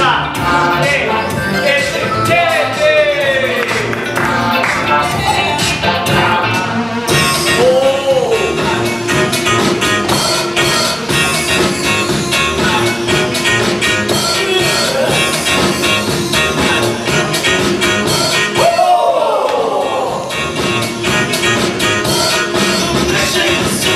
Ale.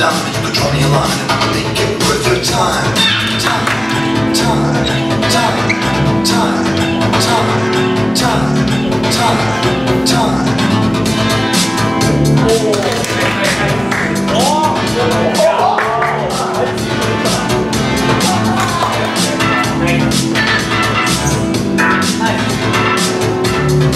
down, you could draw me a line, and I'll make it worth your time.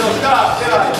Deus, tá, peraí.